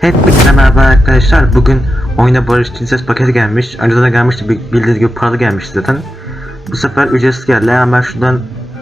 Hepinize merhaba arkadaşlar. Bugün oyuna Barış Tinses paketi gelmiş. Önceden de gelmişti. bi- Bildiğiniz gibi paralı gelmişti zaten. Bu sefer ücretsiz geldi. Hemen şuradan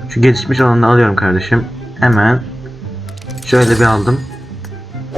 şu gelişmiş olanını alıyorum kardeşim. Hemen şöyle bir aldım.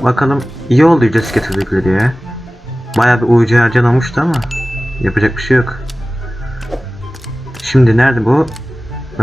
Bakalım iyi oldu ücretsiz getirdikleri diye. Bayağı bir uyucu harcanamıştı ama yapacak bir şey yok. Şimdi nerede bu? Ee,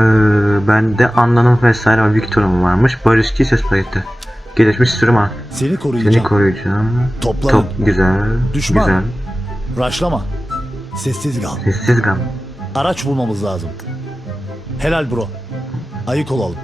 bende Anna'nın vesaire var. Victor'un varmış. Barış Tinses paketi. Gelişmiş sürüm al. Seni koruyacağım. Seni koruyacağım. Toplanın. Top güzel. Düşman. Güzel. Raşlama. Sessiz kal. Sessiz kal. Araç bulmamız lazım. Helal bro. Ayık olalım.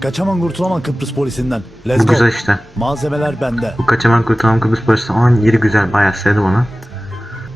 Kaçaman kurtulaman Kıbrıs polisinden. Let's Bu go. güzel işte. Malzemeler bende. Bu kaçaman kurtulan Kıbrıs polisi an yeri güzel. Bayağı sevdim onu.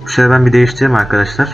Şöyle ben bir değiştireyim arkadaşlar.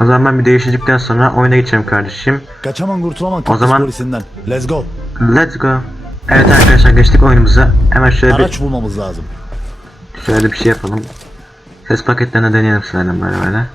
O zaman ben bir değiştirdikten sonra oyuna geçelim kardeşim. Kaçaman kurtulaman Kıbrıs zaman- polisinden. Let's go. Let's go. Evet arkadaşlar geçtik oyunumuza. Hemen şöyle Araç bulmamız lazım. bir şöyle bir şey yapalım. Ses paketlerine deneyelim sırayla böyle böyle.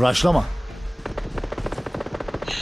Raşlama.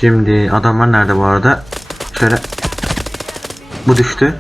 Şimdi adamlar nerede bu arada? Şöyle bu düştü.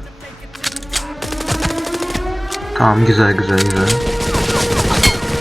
Tamam güzel güzel güzel.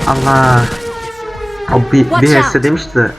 Allah. O bir, bir hesse demişti de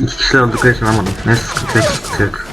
iki kişiler oldukları için almadım. Ne sıkıntı yok sıkıntı yok.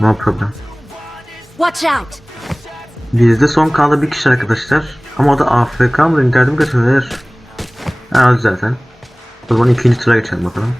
No problem. Watch out! Bizde son kaldı bir kişi arkadaşlar. Ama o da AFK mı? İnternetim kaçırılır. Ha öldü zaten. O zaman ikinci tura geçelim bakalım.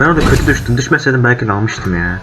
Ben orada kötü düştüm. Düşmeseydim belki almıştım ya.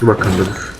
Dur bakalım dur.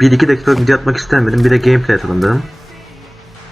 Bir iki dakika video atmak istemedim. Bir de gameplay atalım dedim.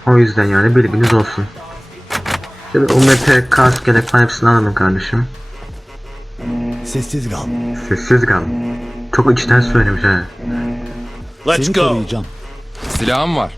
O yüzden yani bilginiz olsun. Şöyle UMP, kask, gerek falan hepsini alalım kardeşim. Sessiz kal. Sessiz kal. Çok içten söylemiş ha. Seni koruyacağım. Silahım var.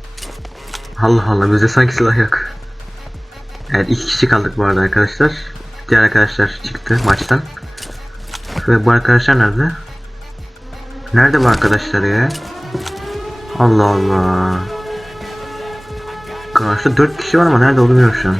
Allah Allah bizde sanki silah yok. Evet iki kişi kaldık bu arada arkadaşlar. Diğer arkadaşlar çıktı maçtan. Ve bu arkadaşlar nerede? Nerede bu arkadaşlar ya? Allah Allah. Karşıda 4 kişi var ama nerede olduğunu bilmiyorum şu an.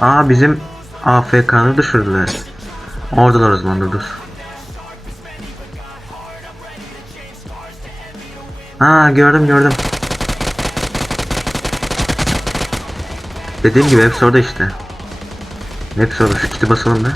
Aa bizim AFK'nı düşürdüler. Oradalar o zaman dur dur. Aa gördüm gördüm. Dediğim gibi hepsi orada işte. Hepsi orada. Şu kiti basalım da.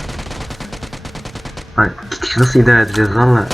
Ay kişi nasıl idare edeceğiz valla.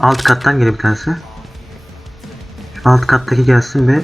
Alt kattan geliyor bir tanesi. Şu alt kattaki gelsin ve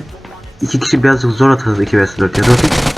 iki kişi birazcık zor atarız 2 vs 4 ya okey.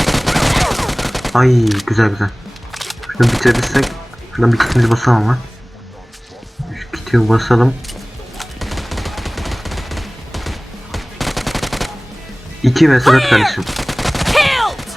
Ay güzel güzel. Şunu bitirirsek şuradan bir kitimizi basalım ama. Şu kiti basalım. 2 vs 4 kardeşim.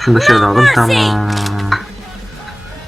Şunu da şöyle alalım tamam.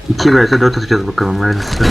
2 vs 4 atacağız bakalım hayırlısı.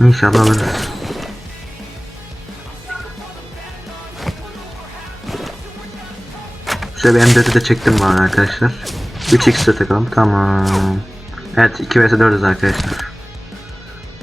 İnşallah alırız. Şöyle bir M4'ü de çektim bana arkadaşlar. 3x de takalım tamam. Evet 2 vs 4'üz arkadaşlar.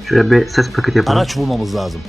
Şöyle bir ses paketi yapalım. Araç bulmamız lazım.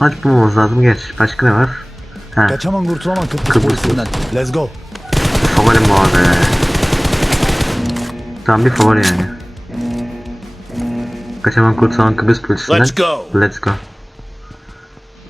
Araç bulmamız lazım geç. Başka ne var? Ha. Kaçaman kurtulaman Kıbrıs, Kıbrıs polisinden. Let's go. Favorim bu ya. Tam bir favori yani. Kaçaman kurtulan Kıbrıs polisinden. Let's go. Let's go.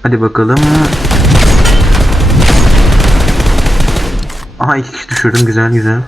Hadi bakalım. Aha iki kişi düşürdüm güzel güzel.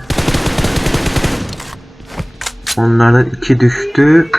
Onlardan iki düştü.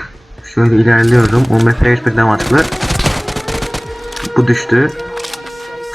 Şöyle ilerliyorum. UMP geçmek daha mantıklı. Bu düştü.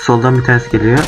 Soldan bir tanesi geliyor.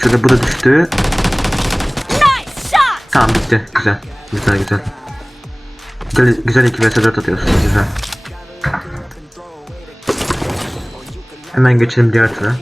Şurada bu da düştü. Tamam bitti. Güzel. Güzel güzel. Güzel, güzel 2 vs 4 atıyorsun. Güzel. Hemen geçelim diğer tura.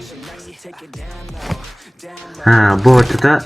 Ha bu ortada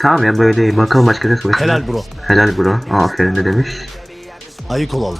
Tamam ya böyle iyi. Bakalım başka ne soruyor. Helal bro. Helal bro. Aferin de demiş. Ayık olalım.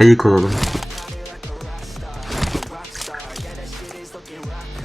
İyi olalım.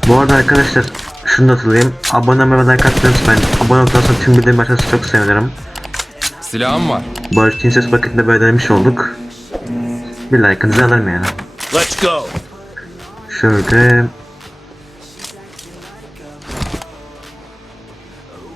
Bu arada arkadaşlar şunu da hatırlayayım. Abone olmadan kaçtınız ben. Abone olduktan sonra tüm bildirim açarsanız çok sevinirim. Silahım var. Barış Tinses paketinde böyle denemiş olduk. Bir like'ınızı alırım yani. Let's go. Şöyle...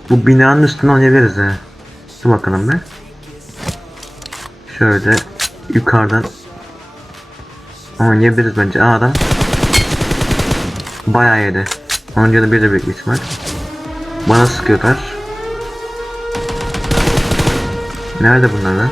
Bu binanın üstüne oynayabiliriz ha. Dur bakalım bir. Şöyle yukarıdan oynayabiliriz bence. Aa adam bayağı yedi. Onun canı bir de büyük ihtimal. Bana sıkıyorlar. Nerede bunlar lan?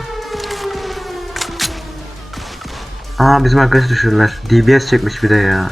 Aa bizim arkadaşı düşürdüler. DBS çekmiş bir de ya.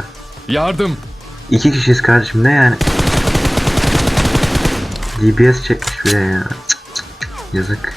Yardım. İki kişiyiz kardeşim ne yani? DBS çekmiş bir de ya. Cık, cık, cık. Yazık.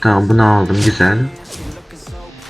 Tamam bunu aldım güzel.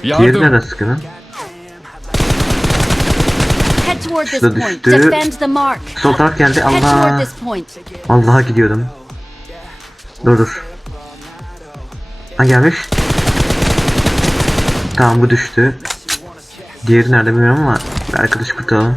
Diğeri Yardım. nerede sıkını? Head toward this Şurada düştü. Sol taraf geldi Allah. Allah'a gidiyordum. Dur dur. Ha gelmiş. Tamam bu düştü. Diğeri nerede bilmiyorum ama bir arkadaşı kurtaralım.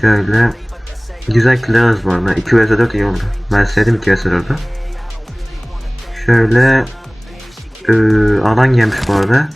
Şöyle. Güzel kill alırız bu arada. 2 vs 4 iyi oldu. Ben sevdim 2 vs 4'ü. Şöyle. Ee, alan gelmiş bu arada.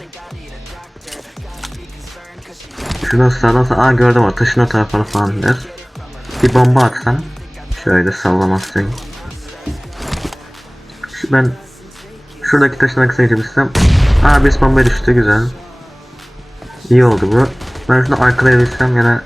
Şuradan sağdan sağ. Aa gördüm o taşın o tarafına falan der. Bir bomba atsam. Şöyle sallamazsın. Şu ben şuradaki taşın arkasına geçebilsem. Aa bir bomba düştü güzel. İyi oldu bu. Ben şunu arkalayabilsem ya da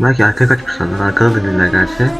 Belki arkaya kaçmışlar. Arkada da değiller gerçi.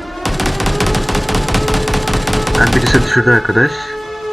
Ben birisi düşürdü arkadaş.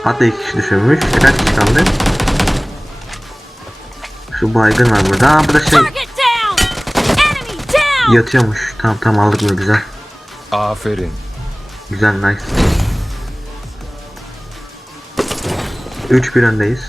Hatta iki kişi düşürmüş. Kaç kişi kaldı? Şu baygın var burada. Aa burada şey yatıyormuş. Tamam tamam aldık bunu güzel. Aferin. Güzel nice. 3-1 öndeyiz.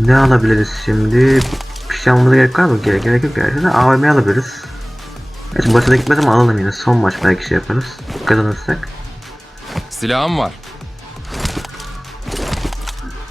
Ne alabiliriz şimdi? Şey almamıza gerek var mı? Gerek, gerek yok gerçekten. AVM alabiliriz. Gerçi başına gitmez ama alalım yine. Son maç belki şey yaparız. Kazanırsak. Silahım var.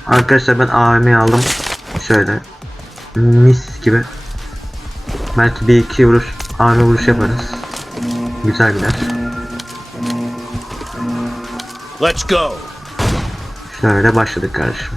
Arkadaşlar ben AVM aldım. Şöyle. Mis gibi. Belki bir iki vuruş AVM vuruş yaparız. Güzel gider. Let's go. Şöyle başladık kardeşim.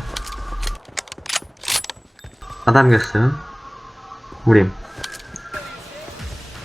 Adam gösterin. Vurayım.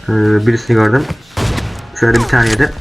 Ee, birisini gördüm. Şöyle bir tane yedi.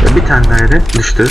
Şöyle bir tane daha yedi. Düştü.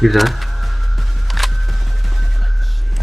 Güzel.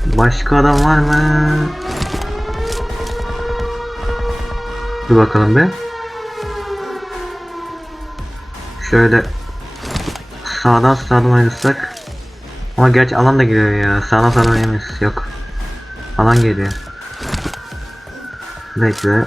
Başka adam var mı? Dur bakalım bir. Şöyle sağdan sağdan oynasak. Ama gerçi alan da geliyor ya. Sağdan sağdan oynayamayız. Yok. Alan geliyor. Bekle.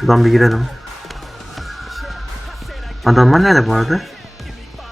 Şuradan bir girelim. Adamlar nerede bu arada?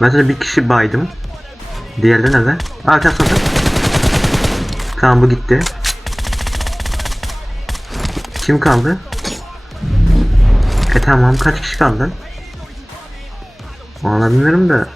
Ben sadece bir kişi baydım. Diğerleri nerede? Aa kaç sonra. Tamam bu gitti. Kim kaldı? E tamam kaç kişi kaldı? Valla bilmiyorum da.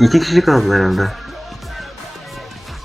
İki kişi kaldı herhalde.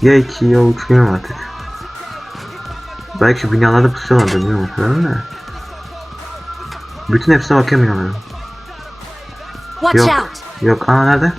Ya iki ya üç bilmiyorum artık. Belki binalarda pusuyorlardı bilmiyorum falan da. Bütün hepsine bakıyorum binaların. Watch Yok. Yok aa nerede?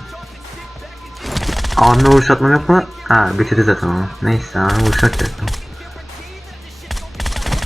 Abime vuruş atmam yok mu? Ha bitirdi zaten onu. Neyse abime vuruş atacaktım.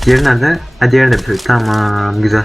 Diğeri nerede? Ha diğerini de bitirdi. Tamam güzel.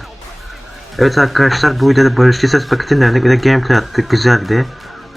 Evet arkadaşlar bu videoda Barışçı Ses paketini denedik ve de gameplay attık. Güzeldi.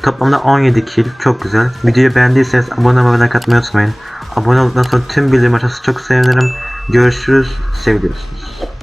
Toplamda 17 kill. Çok güzel. Videoyu beğendiyseniz abone olmayı ve like atmayı unutmayın. Abone olduktan sonra tüm bildirim açarsanız çok sevinirim. Görüşürüz. Seviyorsunuz.